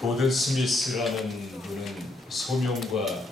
고든 스미스라는 분은 소명과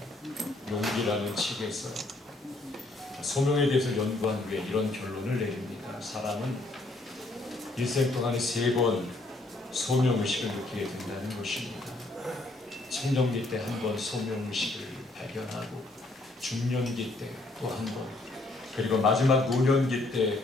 용기라는 책에서 소명에 대해서 연구한 후에 이런 결론을 내립니다. 사람은 일생 동안에 세 번 소명의식을 느끼게 된다는 것입니다. 청년기 때 한 번 소명의식을 발견하고 중년기 때 또 한 번 그리고 마지막 노년기 때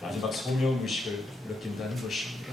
마지막 소명의식을 느낀다는 것입니다.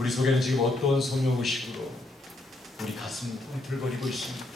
우리 속에는 지금 어떤 소명의식으로 우리 가슴 꿈틀거리고 있습니까?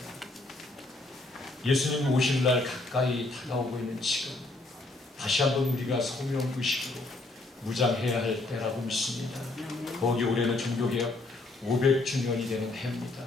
예수님 오실 날 가까이 다가오고 있는 지금 다시 한번 우리가 소명의식으로 무장해야 할 때라고 믿습니다. 거기 올해는 종교개혁 500주년이 되는 해입니다.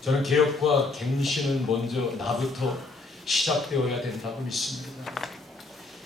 저는 개혁과 갱신은 먼저 나부터 시작되어야 된다고 믿습니다.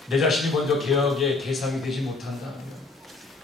내 자신이 먼저 개혁의 대상이 되지 못한다면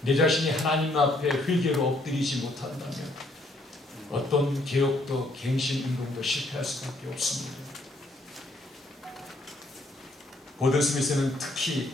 내 자신이 하나님 앞에 회개로 엎드리지 못한다면 어떤 개혁도 갱신 운동도 실패할 수밖에 없습니다. 고든 스미스는 특히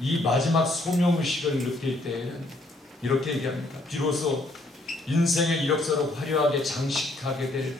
이 마지막 소명의식을 느낄 때에는 이렇게 얘기합니다. 비로소 인생의 이력서를 화려하게 장식하게 될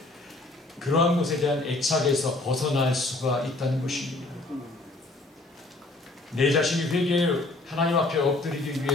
그러한 것에 대한 애착에서 벗어날 수가 있다는 것입니다. 내 자신이 회개에 하나님 앞에 엎드리기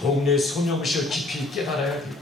더욱 내 소명의식을 깊이 깨달아야 되고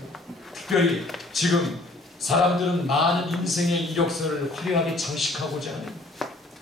특별히 지금 사람들은 많은 인생의 이력서를 화려하게 장식하고자 하는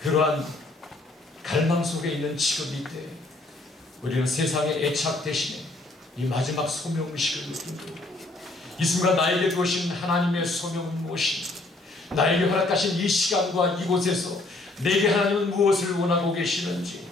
그러한 갈망 속에 있는 지금 이때 우리는 세상의 애착 대신에 이 마지막 소명의식을 느끼고 이 순간 나에게 주신 하나님의 소명은 무엇인가 나에게 허락하신 이 시간과 이곳에서 내게 하나님은 무엇을 원하고 계시는지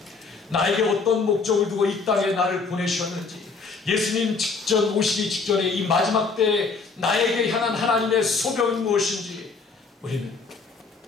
나에게 어떤 목적을 두고 이 땅에 나를 보내셨는지 예수님 직전 오시기 직전에 이 마지막 때에 나에게 향한 하나님의 소명이 무엇인지 우리는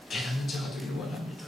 깨닫는 자가 되기를 원합니다.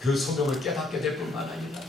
그 소명을 깨닫게 될 뿐만 아니라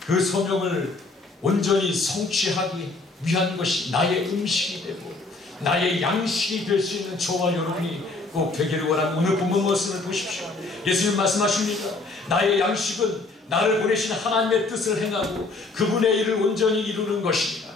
그 소명을 온전히 성취하기 위한 것이 나의 음식이 되고 나의 양식이 될 수 있는 저와 여러분이 꼭 되기를 원하는 오늘 본문 말씀을 보십시오. 예수님 말씀하십니다. 나의 양식은 나를 보내신 하나님의 뜻을 행하고 그분의 일을 온전히 이루는 것입니다.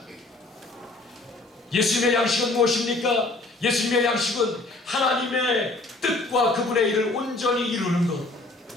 예수님의 양식은 무엇입니까? 예수님의 양식은 하나님의 뜻과 그분의 일을 온전히 이루는 것.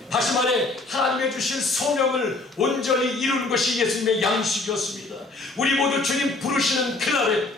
다시 말해 하나님의 주신 소명을 온전히 이루는 것이 예수님의 양식이었습니다. 우리 모두 주님 부르시는 그날에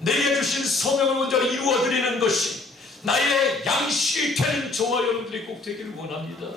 내게 주신 소명을 온전히 이루어드리는 것이 나의 양식이 되는 저와 여러분들이 꼭 되기를 원합니다.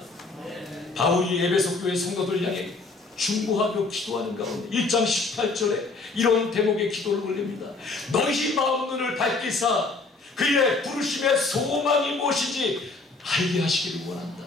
바울이 에베소 교회 성도들 향해 중보하며 기도하는 가운데 1장 18절에 이런 대목의 기도를 올립니다. 너희 마음 눈을 밝히사 그의 부르심의 소망이 무엇인지 알게 하시기를 원한다.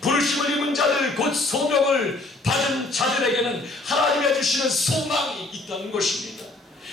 부르심을 입은 자들 곧 소명을 받은 자들에게는 하나님이 주시는 소망이 있다는 것입니다.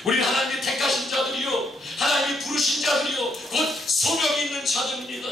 우리 하나님이 택하신 자들이요 하나님이 부르신 자들이요 곧 소명이 있는 자들입니다.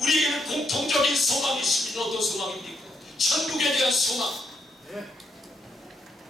우리에게는 공통적인 소망이 있습니다. 어떤 소망입니까? 천국에 대한 소망.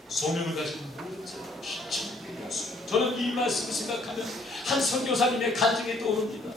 소명을 가진 모든 사람이 천국에 대한 소망. 저는 이 말씀을 생각하면 한 선교사님의 간증이 떠오릅니다.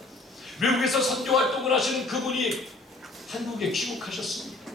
외국에서 선교 활동을 하시는 그분이 한국에 귀국하셨습니다.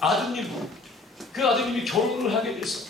아드님, 그 아드님이 결혼을 하게 돼서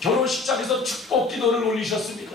결혼식장에서 축복 기도를 올리셨습니다.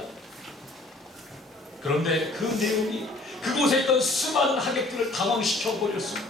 그런데 그 내용이 그곳에 있던 수많은 하객들을 당황시켜 버렸습니다.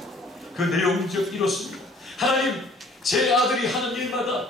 그 내용은 즉 이렇습니다. 하나님, 제 아들이 하는 일마다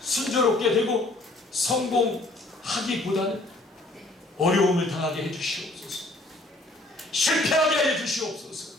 순조롭게 되고 성공하기보다는 어려움을 당하게 해주시옵소서. 실패하게 해 주시옵소서.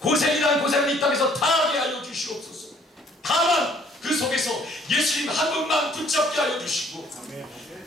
고생이란 고생을 이 땅에서 다하게 하여 주시옵소서. 다만 그 속에서 예수님 한 분만 붙잡게 하여 주시고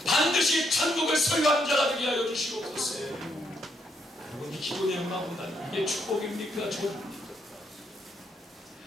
반드시 천국을 소유한 자가 되게 하여 주시옵소서. 여러분 이 기도 내용만 본다면 이게 축복입니까? 조입니까?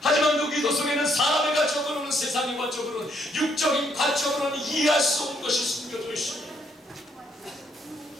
하지만 그 기도 속에는 사람의 가적으로는 세상의 가적으로는 육적인 관점으로는 이해할 수 없는 것이 숨겨져 있습니다.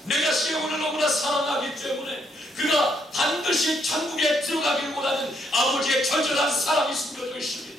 내 자신의 영혼을 너무나 사랑하기 때문에 그가 반드시 천국에 들어가길 원하는 아버지의 절절한 사랑이 숨겨져 있습니다.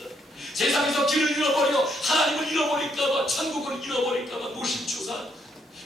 세상에서 길을 잃어버려 하나님을 잃어버릴까봐 천국을 잃어버릴까봐 노심초사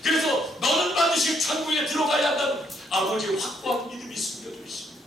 그래서 너는 반드시 천국에 들어가야 한다는 아버지의 확고한 믿음이 숨겨져 있습니다.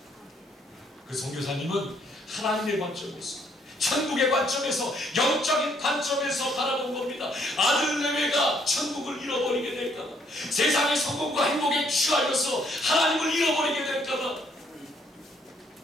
그 선교사님은 하나님의 관점에서 천국의 관점에서 영적인 관점에서 바라본 겁니다. 아들 내외가 천국을 잃어버리게 될까봐 세상의 성공과 행복에 취하여서 하나님을 잃어버리게 될까봐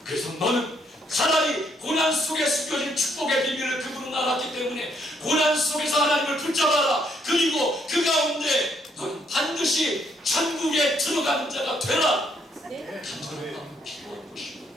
그래서 너는 차라리 고난 속에 숨겨진 축복의 비밀을 그분은 알았기 때문에 고난 속에서 하나님을 붙잡아라. 그리고 그 가운데 너는 반드시 천국에 들어가는 자가 되라. 것이고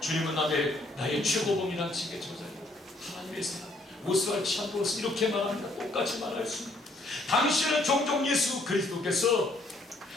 주님은 나의, 나의 최고봉이란 책의 저자입니다 하나님의 사랑 오스왈 참고로서 이렇게 말합니다. 똑같이 말할 수 있습니다 당신은 종종 예수 그리스도께서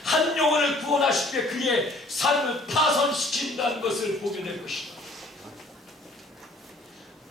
한 영혼을 구원하실 때 그의 삶을 파손시킨다는 것을 보게 될 것이다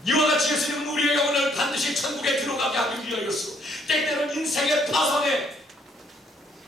이와 같이 예수님은 우리의 영혼을 반드시 천국에 들어가게 하기 위하여서 때때로 인생의 파손에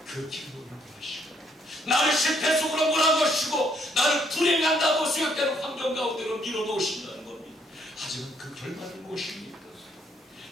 그 길로 인도하시고 나를 실패 속으로 몰아넣으시고 나를 불행한다고 생각되는 환경 가운데로 밀어넣으신다는 겁니다. 하지만 그 결말은 무엇입니까?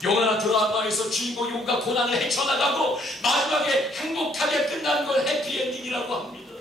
영원한 드라마에서 주인공이 온갖 고난을 헤쳐나가고 마지막에 행복하게 끝나는 걸 해피엔딩이라고 합니다.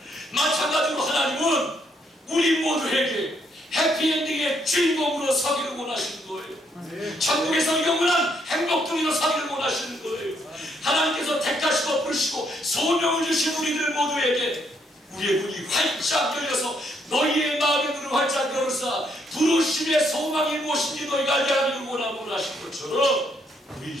마찬가지로 하나님은 우리 모두에게 해피엔딩 의 주인공으로 서기를 원하시는 거예요. 천국에서 영원한 행복둥이로 서기를 원하시는 거예요. 하나님께서 택하시고 부르시고 소명을 주신 우리들 모두에게 우리의 문이 활짝 열려서 너희의 마음의 문을 활짝 열어서 부르심의 소망이 무엇인지 너희가 알게 하기를 원하고 하신 것처럼 우리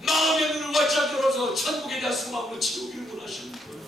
마음의 문을 활짝 열어서 천국에 대한 소망으로 채우기를 원하시는 거예요.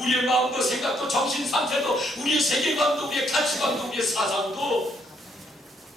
우리의 마음도 생각도 정신 상태도 우리의 세계관도 우리의 가치관도 우리의 사상도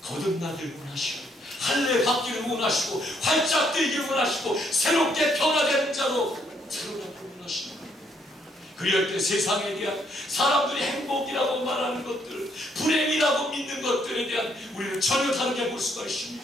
거듭나길 원하시고 할례 받기를 원하시고 활짝 뛰기를 원하시고 새롭게 변화되는 자로 원하시는 거예요. 그럴 때 세상에 대한 사람들이 행복이라고 말하는 것들 불행이라고 믿는 것들에 대한 우리는 전혀 다르게 볼 수가 있습니다.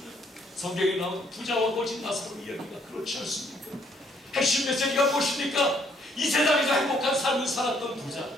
성경에 나온 부자와 거짓 나사로 이야기가 그렇지 않습니까? 핵심 메시지가 무엇입니까? 이 세상에서 행복한 삶을 살았던 부자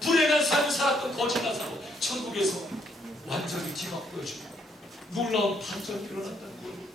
불행한 삶을 살았던 거짓 나사로 천국에서 완전히 뒤바꾸어지고 놀라운 반전이 일어난다는 거예요.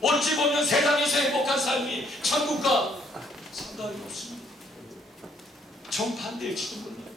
어찌 보면 세상에서 행복한 삶이 천국과 상관이 없습니다. 정반대일지도 몰라요.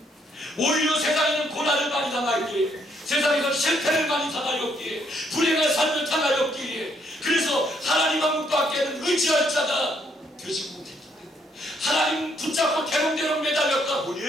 오히려 세상에는 고난을 많이 당하기에 세상에서 실패를 많이 당하였기에 불행한 삶을 당하였기에 그래서 하나님과 묵밖에는 의지할 자가 되지 못했기 때문에 하나님 붙잡고 대롱대롱 매달렸다 보니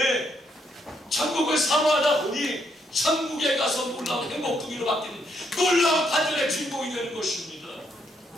천국을 사모하다 보니 천국에 가서 놀라운 행복둥이로 바뀌는 놀라운 반전의 주인공이 되는 것입니다.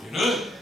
우리는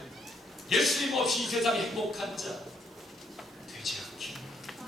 예수님 없이 이 세상에 행복한 자 되지 않기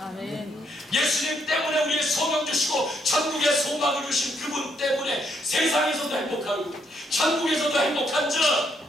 아멘. 예수님 때문에 우리의 소명 주시고 천국의 소망을 주신 그분 때문에 세상에서도 행복하고 천국에서도 행복한 자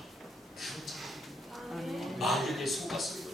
아멘. 마귀에게 속았어요.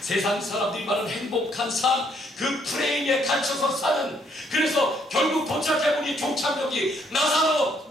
세상 사람들이 말하는 행복한 삶, 그 프레임에 갇혀서 사는 그래서 결국 도착해보니 종착역이 나사로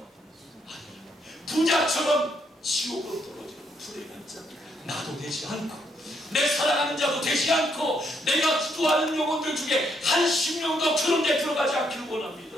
부자처럼 지옥으로 떨어지는 불행한 자 나도 되지 않고 내 사랑하는 자도 되지 않고 내가 기도하는 영혼들 중에 한 심령도 그런 데 들어가지 않기를 원합니다.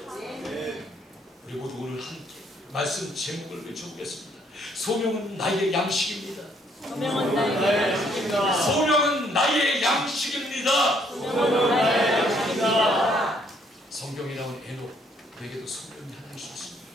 우리 모두 오늘 함께 말씀 제목을 외쳐보겠습니다. 소명은 나의 양식입니다. 소명은 나에게 양식입니다. 소명은 나의 양식입니다. 소명은 나의 양식입니다. 성경에 나온 에녹 그에게도 소명이 하나 있었습니다.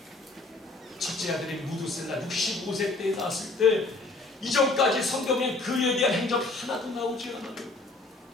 첫째 아들이 무두셀라 65세 때에 낳았을 때 이전까지 성경에 그에 대한 행적 하나도 나오지 않아요.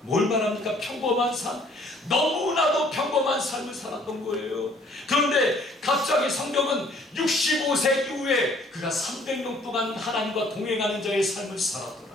뭘 말합니까? 평범한 삶. 너무나도 평범한 삶을 살았던 거예요. 그런데 갑자기 성경은 65세 이후에 그가 300년 동안 하나님과 동행하는 자의 삶을 살았더라.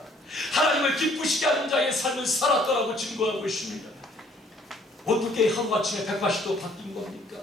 하나님을 기쁘시게 하는 자의 삶을 살았더라고 증거하고 있습니다. 어떻게 하루아침에 180도 바뀐 겁니까?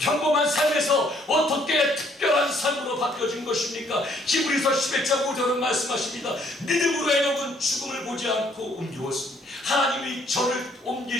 평범한 삶에서 어떻게 특별한 삶으로 바뀌어진 것입니까? 히브리서 11장 5절은 말씀하십니다. 믿음으로 에녹은 죽음을 보지 않고 옮겨왔습니다.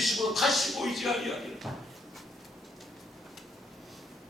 옮기시고 다시 보이지 아니하니라.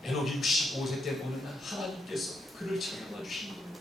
에녹이 65세 때 보는 날 하나님께서 그를 찾아와 주신 겁니다.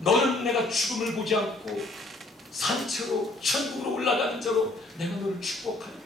너는 내가 죽음을 보지 않고 산채로 천국으로 올라가는 자로 내가 너를 축복하리라.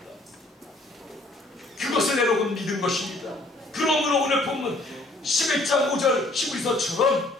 그것을 에녹은 믿은 것입니다. 그러므로 오늘 본문 11장 5절 히브리서처럼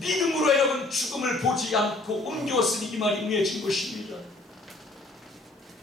믿음으로 에녹은 죽음을 보지 않고 옮겨왔으니 이 말이 응해진 것입니다.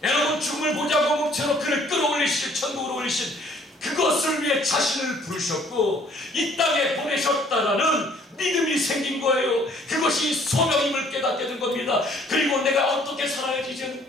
에녹은 죽음을 않고 몸체로 그를 끌어올리신 천국으로 올리신 그것을 위해 자신을 부르셨고 이 땅에 보내셨다라는 믿음이 생긴 거예요. 그것 그것이 소명임을 깨닫게 된 겁니다. 그리고 내가 어떻게 살아야지 이제는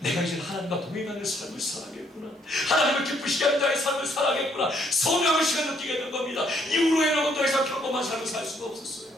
내가 이제 하나님과 동행하는 삶을 살아야겠구나. 하나님을 기쁘시게 하는 자의 삶을 살아야겠구나. 소명의식을 느끼게 된 겁니다. 이후로에는 더 이상 평범한 삶을 살 수가 없었어요.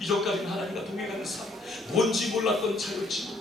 이전까지는 하나님과 동행하는 삶, 뭔지 몰랐던 자였지만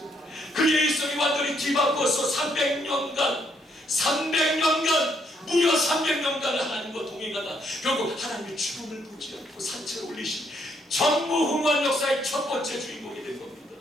그의 일성이 완전히 뒤바꿔서 300년간, 300년간, 무려 300년간 하나님과 동행하다 결국 하나님의 죽음을 보지 않고 산채 올리신 전무후무한 역사의 첫 번째 주인공이 된 겁니다.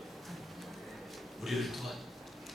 우리를 또한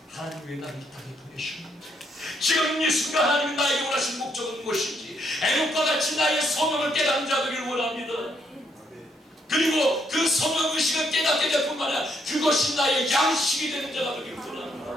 하나님 외에 나를 이 땅에 보내시옵니다. 지금 이 순간 하나님이 나에게 원하신 목적은 무엇인지 애국과 같이 나의 소명을 깨닫는 자들을 원합니다. 그리고 그 소명 의식을 깨닫게 될 뿐만 아니라 그것이 나의 양식이 되는 자가 되기를 원합니다.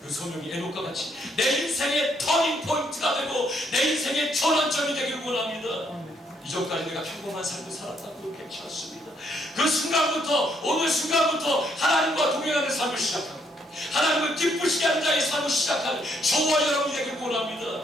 그 소명이 애국과 같이 내 인생의 터닝 포인트가 되고 내 인생의 전환점이 되기를 원합니다. 이전까지 내가 평범한 삶을 살았다고 않습니다. 그 순간부터 오늘 순간부터 하나님과 동행하는 삶을 시작합니다. 하나님을 기쁘시게 하는 자의 삶을 시작하는 저와 여러분이 되길 원합니다.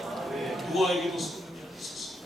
노아에게도 소명이 하나 있었어요.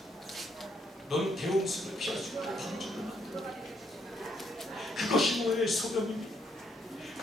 너는 대홍수를 피할 수 있고 방주를 만들어. 너의 소명입니다.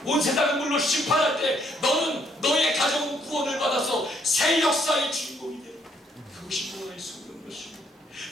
온 세상을 물로 심판할 때 너는 너의 가정은 구원을 받아서 새 역사의 주인공이 돼. 그것이 노아의 소명이었습니다.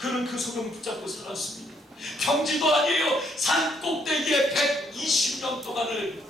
그는 그 소명을 붙잡고 살았습니다. 평지도 아니에요. 산 꼭대기에 120년 동안을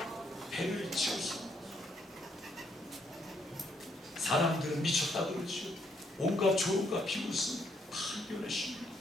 배를 채웠습니다. 사람들은 미쳤다 그러죠. 온갖 조롱과 비웃음 다 이겨내십니다.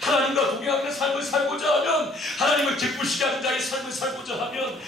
하나님과 동행하는 삶을 살고자 하면 하나님을 기쁘시게 하는 자의 삶을 살고자 하면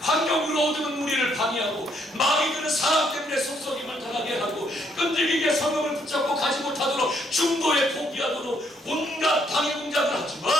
환경으로 얻은 우리를 방해하고 마음이 드는 사람 때문에 속썩임을 당하게 하고 끈질기게 성경을 붙잡고 가지 못하도록 중도에 포기하도록 온갖 방해 공작을 하지만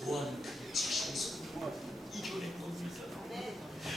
노아는 그의 자신의 성경을 이겨낸 겁니다.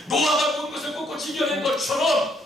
노아가 본 것을 꼿꼿이 이겨낸 것처럼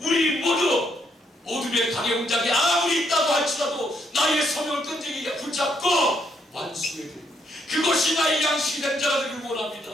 우리 모두 어둠의 방해 공작이 아무리 있다고 할지라도 나의 소명을 끈질기게 붙잡고 완수해야 됩니다. 그것이 나의 양식이 된 자가 되길 원합니다.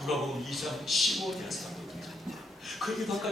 누가 보면 이상 15년의 사람도 등장합니다. 그에게 몇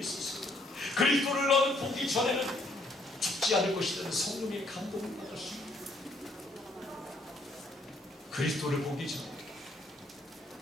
있었어요. 그리스도를 얻은 보기 전에는 죽지 않을 것이라는 성령의 감동을 받았습니다. 그리스도를 보기 전에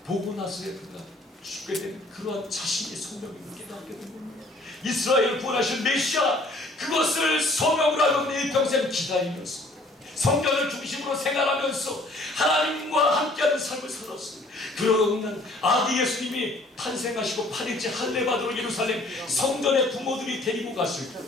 보고 나서야 그가 죽게 된 그러한 자신의 소명을 깨닫게 된 겁니다. 이스라엘을 구원하신 메시아 그것을 소명으로 하고 일평생 기다리면서 성전을 중심으로 생활하면서 하나님과 함께하는 삶을 살았습니다. 그러는 아기 예수님이 탄생하시고 8일째 할례받으러 예루살렘 성전의 부모들이 데리고 갔을 때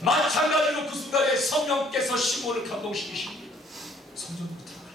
마찬가지로 그 순간에 성령께서 시몬을 감동시키십니다. 성전으로 들어가라.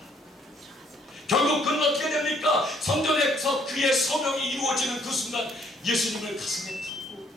결국 그는 어떻게 됩니까? 성전에서 그의 소명이 이루어지는 그 순간 예수님을 가슴에 품고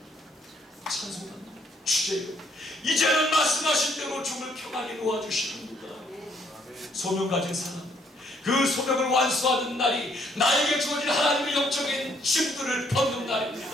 찬송합니다. 주제요. 이제는 말씀하신 대로 종을 평안히 놓아주시는구나. 소명 가진 사람. 그 소명을 완수하는 날이 나에게 주어진 하나님의 영적인 힘들을 벗는 날입니다.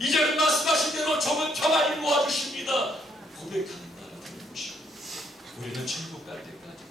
이제는 말씀하신 대로 종을 평안히 놓아주십니다. 고백하는 되는 것이고 우리는 천국 갈 때까지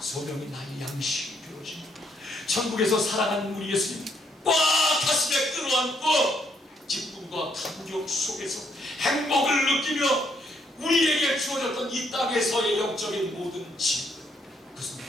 소명이 나의 양식이 되어집니다. 천국에서 사랑하는 우리 예수님 꽉 가슴에 끌어안고 기쁨과 감격 속에서 행복을 느끼며 우리에게 주어졌던 이 땅에서의 영적인 모든 짐그 순간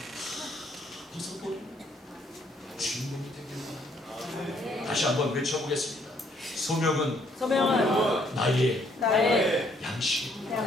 다 벗어버리는 주인공이 되길 바랍니다. 다시 한번 외쳐보겠습니다. 소명은 소명은 나의 나의 양식입니다.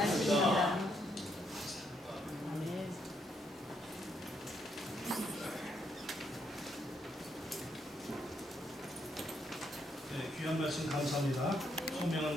네, 귀한 말씀 감사합니다. 소명은